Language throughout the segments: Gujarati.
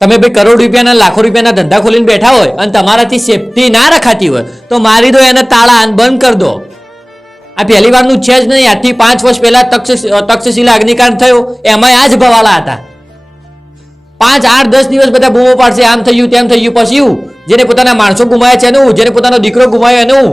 તમે ભાઈ કરોડ રૂપિયાના, લાખો રૂપિયાના ધંધા ખોલીને બેઠા હોય અને તમારાથી સેફટી ના રખાતી હોય, તો મારી દો એને તાળા બંધ કરી દો. આ પહેલી વારનું છે જ નહીં. આજથી પાંચ વર્ષ પહેલા તક્ષ તક્ષશિલા અગ્નિકાંડ થયો. એમાં આ જ ભવાલા હતા. પાંચ, આઠ, દસ દિવસ બધા બૂમો પાડશે. આમ થયું, તેમ થયું. પછી જેને પોતાના માણસો ગુમાયા છે એનું, જેને પોતાનો દીકરો ગુમાયો એનું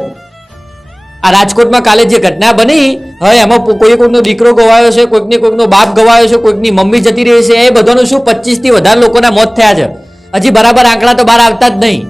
આ રાજકોટમાં કાલે જે ઘટના બની હવે એમાં કોઈ કોઈનો દીકરો ગવાયો છે, કોઈકને કોઈકનો બાપ ગવાયો છે, કોઈકની મમ્મી જતી રહી છે, એ બધાનું શું પચીસથી વધારે લોકોના મોત થયા છે? હજી બરાબર આંકડા તો બહાર આવતા જ નહીં.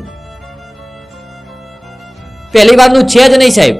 પહેલી વારનું છે જ નહીં, સાહેબ.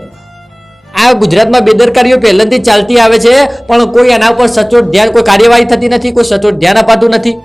આ ગુજરાતમાં બેદરકારીઓ પહેલેથી ચાલતી આવે છે, પણ કોઈ એના ઉપર સચોટ ધ્યાન, કોઈ કાર્યવાહી થતી નથી, કોઈ સચોટ ધ્યાન અપાતું નથી.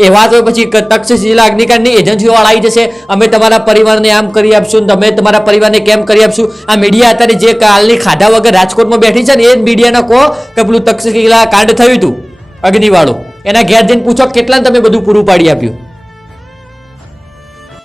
એવા તો પછી ક- તક્ષશિલા અગ્નિકાંડની એજન્સીઓ વાળા આવી જશે. અમે તમારા પરિવારને આમ કરી આપશું તમે તમારા પરિવારને કેમ કરી આપશું? આ મીડિયા અત્યારે જે કાલની ખાધા વગર રાજકોટમાં બેઠી છે ને, એ જ મીડિયાને કહો કે પેલું તક્ષશિલા કાંડ થયું હતું અગ્નિવાળું. એના ઘેર જઈને પૂછો કેટલાને તમે બધું પૂરું પાડી આપ્યું?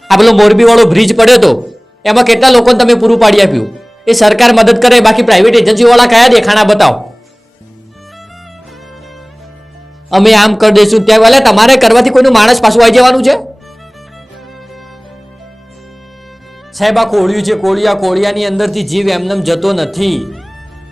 આ પેલો મોરબી વાળો બ્રિજ પડ્યો હતો એમાં કેટલા લોકોને તમે પૂરું પાડી આપ્યું? એ સરકાર મદદ કરે, બાકી પ્રાઇવેટ એજન્સી વાળા કયા દેખાણા બતાવો? અમે આમ કરી દઈશું ત્યાં વાલે, તમારે કરવાથી કોઈનું માણસ પાછું આવી જવાનું છે? સાહેબ, આ કોળિયું છે, કોળિયા કોળિયાની અંદરથી જીવ એમનેમ જતો નથી.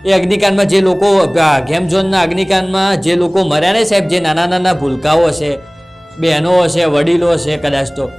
એ અગ્નિકાંડમાં જે લોકો ગેમ ઝોનના અગ્નિકાંડમાં જે લોકો મર્યા ને સાહેબ, જે નાના નાના ભૂલકાઓ હશે, બહેનો હશે, વડીલો હશે, કદાચ તો,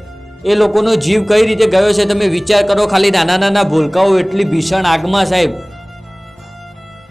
એ લોકોનો જીવ કઈ રીતે ગયો છે તમે વિચાર કરો, ખાલી નાના નાના ભૂલકાઓ, એટલી ભીષણ આગમાં સાહેબ.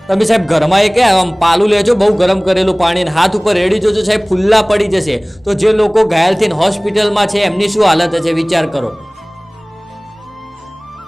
તમે સાહેબ ઘરમાં એ કે આમ પાલું લેજો, બહુ ગરમ કરેલું પાણી હાથ ઉપર રેડી જોજો સાહેબ, ફુલ્લા પડી જશે. તો જે લોકો ઘાયલ થઈને હોસ્પિટલમાં છે, એમની શું હાલત હશે, વિચાર કરો.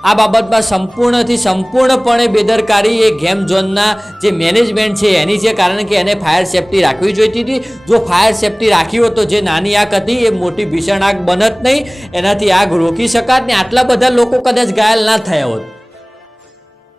આ બાબતમાં સંપૂર્ણથી સંપૂર્ણપણે બેદરકારી એ ગેમ ઝોનના જે મેનેજમેન્ટ છે, એની છે, કારણ કે એને ફાયર સેફટી રાખવી જોઈતી હતી. જો ફાયર સેફટી રાખી હોત તો જે નાની આગ હતી, એ મોટી ભીષણ આગ બનત નહીં. એનાથી આગ રોકી શકાત ને આટલા બધા લોકો કદાચ ઘાયલ ના થયા હોત.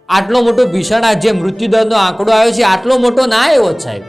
આટલો મોટો ભીષણ આ જે મૃત્યુદરનો આંકડો આવ્યો છે, આટલો મોટો ના આવ્યો સાહેબ.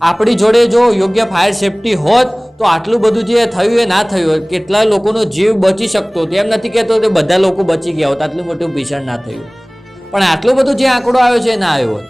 આપણી જોડે જો યોગ્ય ફાયર સેફટી હોત, તો આટલું બધું જે થયું એ ના થયું કેટલા લોકોનો જીવ બચી શકતો હતો. એમ નથી કહેતો કે બધા લોકો બચી ગયા હોત, આટલું મોટું ભીષણ ના થયું પણ આટલો બધો જે આંકડો આવ્યો છે ના આવ્યો હોત.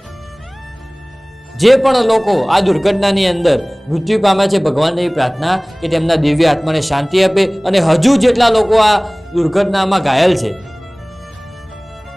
જે પણ લોકો આ દુર્ઘટનાની અંદર મૃત્યુ પામ્યા છે, ભગવાનની પ્રાર્થના કે તેમના દિવ્ય આત્માને શાંતિ આપે અને હજુ જેટલા લોકો આ દુર્ઘટનામાં ઘાયલ છે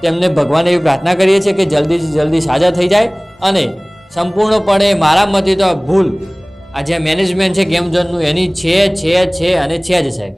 તેમને ભગવાને એવી પ્રાર્થના કરીએ છીએ કે જલ્દીથી જલ્દી સાજા થઈ જાય અને સંપૂર્ણપણે મારા મતે તો ભૂલ, આ જે મેનેજમેન્ટ છે ગેમ ઝોનનું એની છે છે છે અને છે જ સાહેબ.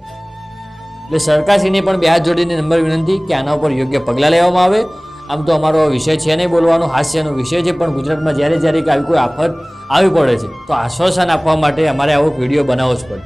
એટલે સરકારશ્રીને પણ બે જોડીને નંબર વિનંતી કે આના ઉપર યોગ્ય પગલાં લેવામાં આવે. આમ તો અમારો વિષય છે નહીં બોલવાનો, હાસ્યનો વિષય છે, પણ ગુજરાતમાં જ્યારે જ્યારે આવી કોઈ આફત આવી પડે છે, તો આશ્વાસન આપવા માટે અમારે આવો વીડિયો બનાવવો જ પડે.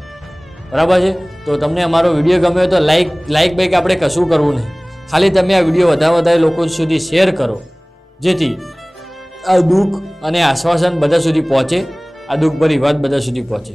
બરાબર છે? તો તમને અમારો વીડિયો ગમ્યો તો લાઈક લાઈક બાઈક આપણે કશું કરવું નહીં. ખાલી તમે આ વીડિયો વધારે વધારે લોકો સુધી શેર કરો, જેથી આ દુઃખ અને આશ્વાસન બધા સુધી પહોંચે, આ દુઃખભરી વાત બધા સુધી પહોંચે.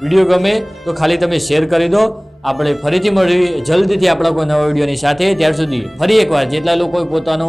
વીડિયો ગમે તો ખાલી તમે શેર કરી દો, આપણે ફરીથી મળીએ જલ્દીથી આપણા કોઈ નવા વિડીયોની સાથે. ત્યાર સુધી ફરી એકવાર જેટલા લોકોએ પોતાનો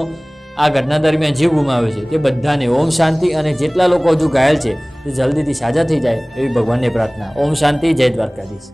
આ ઘટના દરમિયાન જીવ ગુમાવે છે, તે બધાને ઓમ શાંતિ અને જેટલા લોકો હજુ ઘાયલ છે, તે જલ્દીથી સાજા થઈ જાય એવી ભગવાનને પ્રાર્થના. ઓમ શાંતિ, જય દ્વારકાધીશ.